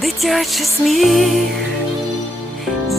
дитячий сміх,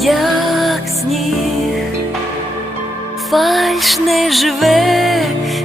як сніг, фальш не живе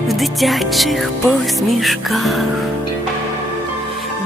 в дитячих посмішках,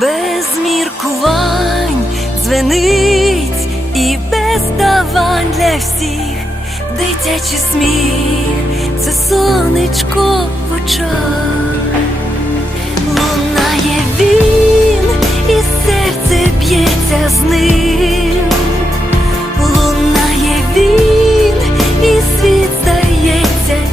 без міркувань дзвенить і без давань для всіх. Дитячий сміх, це сонечко в очах.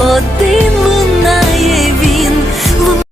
один.